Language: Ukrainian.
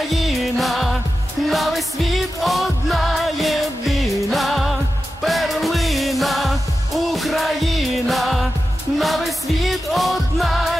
Україна, на весь світ одна єдина. Перлина, Україна, на весь світ одна